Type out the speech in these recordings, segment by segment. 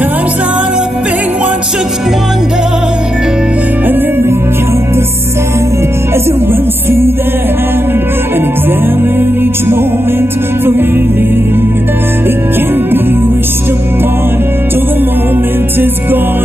time's not a thing one should squander. And they recount the sand as it runs through their hand and examine each moment for meaning. It can be wished upon till the moment is gone,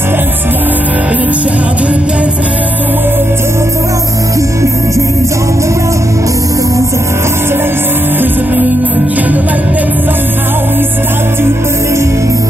in a childhood that's where the world turns around, keeping dreams on the ground. Windows of isolate, prisoning the candlelight, then somehow we start to believe.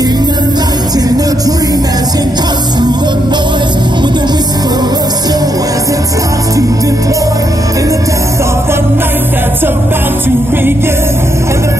In the night, in a dream, as it cuts through the noise, with a whisper of show as it starts to deploy. In the depths of the night that's about to begin,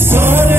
innocence,